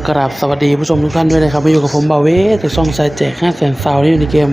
กราบสวัสดีผู้ชมทุกท่านด้วยนะครับมาอยู่กับผมบาเวแต่ช่องสายแจก5แสนซาวนี่อยู่ในเกม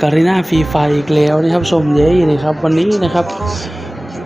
การีนาฟรีไฟอีกแล้วนะครับชมเย้นะครับวันนี้นะครับ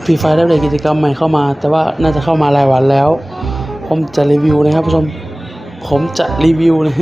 ฟรีไฟได้เลยกิจกรรมใหม่เข้ามา แต่ว่าน่าจะเข้ามารายวันแล้ว ผมจะรีวิวนะครับผู้ชมผมจะรีวิวนะ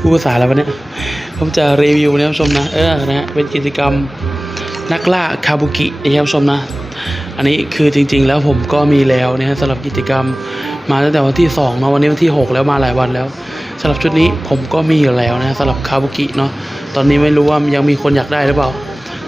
พูดภาษาอะไรวะเนี่ยผมจะรีวิวนะครับชมนะเออนะฮะเป็นกิจกรรมนักล่าคาบุกินะครับชมนะ อันนี้คือจริง ๆ แล้วผมก็มีแล้วนะฮะสำหรับกิจกรรมมาตั้งแต่วันที่2เนาวันนี้วันที่ 6 แล้วมาหลายวันแล้วสำหรับชุดนี้ผมก็มีอยู่แล้วนะสำหรับคาบุกิเนาะตอนนี้ไม่รู้ว่ายังมีคนอยากได้หรือเปล่า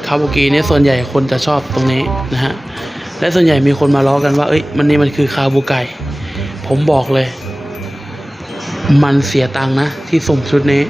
คาบุกิเนี่ยส่วนใหญ่คนจะชอบตรงนี้นะฮะและส่วนใหญ่มีคนมาล้อกันว่าเอ้ยมันนี่มันคือคาบุไก่ผมบอกเลย มันเสียตังค์นะที่สุ่มชุดนี้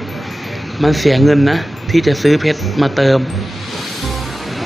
มันเสียเงินนะที่จะซื้อเพชรมาเติม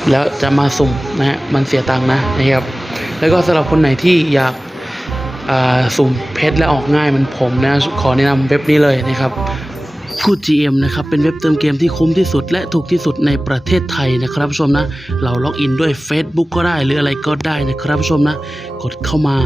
แล้วจะมาสุ่มนะฮะมันเสียตังค์นะนะครับ แล้วก็สำหรับคนไหนที่อยากสุ่มเพชรและออกง่ายมันผมนะขอแนะนำเว็บนี้เลยนะครับกูด GM นะครับเป็นเว็บเติมเกมที่คุ้มที่สุด และถูกที่สุดในประเทศไทยนะครับชมนะ เราล็อกอินด้วย Facebook ก็ได้ หรืออะไรก็ได้นะครับชมนะ กดเข้ามา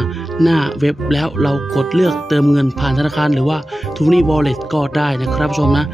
หน้าเว็บแล้วเรากดเลือกเติมเงินผ่านธนาคาร หรือว่า t ูนี่ Wallet ก็ได้นะครับชมนะ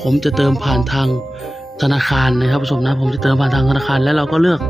ผมจะเติมผ่านทาง ธนาคารนะครับผู้ชมนะผมจะเติมผ่านทางธนาคารแล้วเราก็เลือก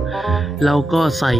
เราก็ใส่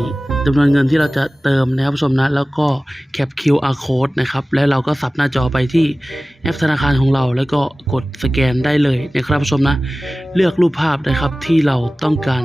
จำนวนเงินที่เราจะเติมนะครับผู้ชมนะ แล้วก็แคป QR code นะครับแล้วเราก็สับหน้าจอไปที่แอปธนาคารของเรา แล้วก็กดสแกนได้เลยนะครับผู้ชมนะ เลือกรูปภาพนะครับที่เราต้องการ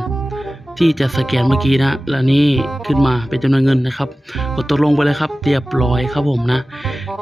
ที่จะสแกนเมื่อกี้นะแล้วนี่ขึ้นมาเป็นจำนวนเงินนะครับ กดตกลงไปเลยครับ เรียบร้อยครับผมนะ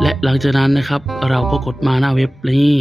และหลังจากนั้นนะครับ เราก็กดมาหน้าเว็บและนี่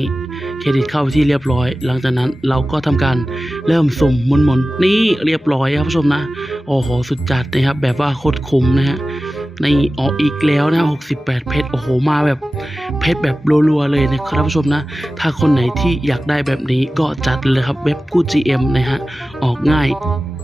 เครดิตเข้าไปที่เรียบร้อย หลังจากนั้นเราก็ทำการเริ่มสุ่มหมุนๆนี่เรียบร้อยครับผู้ชมนะโอ้โหสุดจัดนะครับแบบว่าโคตรคุ้มนะฮะ ในออกอีกแล้วนะ 68 เพชร โอ้โห มาแบบเพชรแบบรัวๆเลยนะครับผู้ชมนะ ถ้าคนไหนที่อยากได้แบบนี้ก็จัดเลยครับเว็บกู้ GM นะฮะ ออกง่าย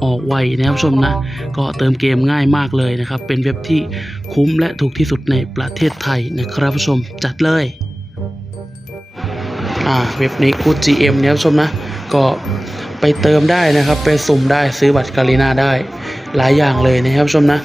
ออกไวนะครับผู้ชมนะ ก็เติมเกมง่ายมากเลยนะครับ เป็นเว็บที่คุ้มและถูกที่สุดในประเทศไทยนะครับผู้ชมจัดเลยอ่าเว็บนี้กู GM เนี่ยผู้ชมนะ ก็ไปเติมได้นะครับ ไปสุ่มได้ซื้อบัตรการีนาได้ หลายอย่างเลยนะครับผู้ชมนะ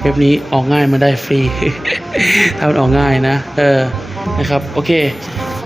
เว็บนี้ออกง่ายมาได้ฟรี ถ้ามันออกง่ายนะ เออ นะครับ โอเค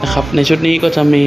นะครับ ในชุดนี้ก็จะมี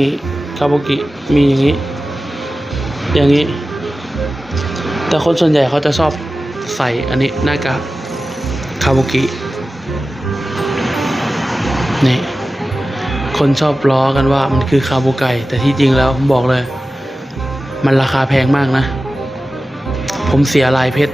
คาบุกิ มีอย่างนี้ อย่างนี้ แต่คนส่วนใหญ่เขาจะชอบใส่อันนี้หน้ากากคาบุกิ นี่ คนชอบล้อกันว่ามันคือคาบูไก่ แต่ที่จริงแล้วผมบอกเลย มันราคาแพงมากนะ ผมเสียลายเพชร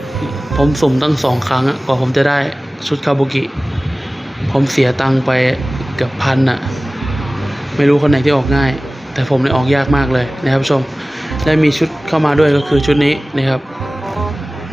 ผมสุ่มตั้งสองครั้งอะกว่าผมจะได้ชุดคาบุกิ ผมเสียตังค์ไปเกือบพันอะไม่รู้คนไหนที่ออกง่าย แต่ผมเนี่ยออกยากมากเลยนะครับผู้ชม ได้มีชุดเข้ามาด้วยก็คือชุดนี้นะครับ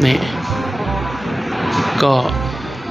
นี่ก็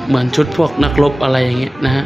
เหมือนชุดพวกนักรบอะไรอย่างเงี้ยนะฮะ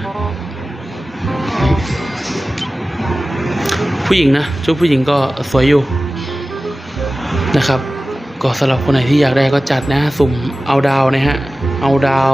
ผู้หญิงนะชุดผู้หญิงก็สวยอยู่นะครับ ก็สำหรับคนไหนที่อยากได้ก็จัดนะสุ่มเอาดาวนะฮะ เอาดาว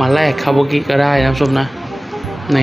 มาแลกคาบุกิก็ได้นะผู้ชมนะ ใน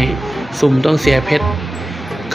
สุ่มต้องเสียเพชร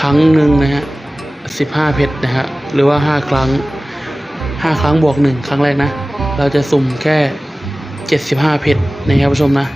ครั้งหนึ่งนะฮะสิบห้าเพชรนะฮะ หรือว่าห้าครั้งห้าครั้งบวกหนึ่งครั้งแรกนะ เราจะสุ่มแค่เจ็ดสิบห้าเพชรนะครับผู้ชมนะ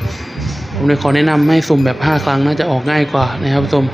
ผมเลยขอแนะนำให้สุ่มแบบห้าครั้งน่าจะออกง่ายกว่านะครับผู้ชม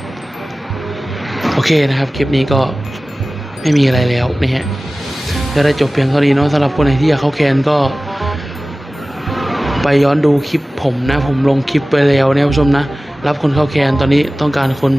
โอเคนะครับ คลิปนี้ก็ไม่มีอะไรแล้วนะฮะ จะได้จบเพียงเท่านี้เนาะสำหรับคนไหนที่อยากเข้าแคนก็ ไปย้อนดูคลิปผมนะ ผมลงคลิปไปแล้วนะผู้ชมนะ รับคนเข้าแคนตอนนี้ต้องการคน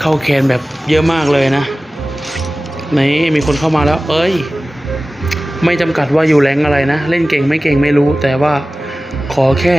เข้าแคนแบบเยอะมากเลยนะนี่มีคนเข้ามาแล้ว เอ้ย ไม่จำกัดว่าอยู่แรงอะไรนะ เล่นเก่งไม่เก่งไม่รู้ แต่ว่าขอแค่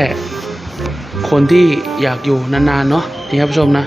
คนที่อยากอยู่นานๆเนาะนี่ครับผู้ชมนะ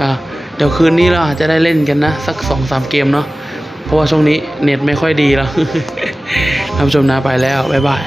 อ่าเดี๋ยวคืนนี้เราอาจจะได้เล่นกันนะ สักสองสามเกมเนาะ เพราะว่าช่วงนี้เน็ตไม่ค่อยดีแล้วท่านผู้ชมนะไปแล้ว บ๊ายบาย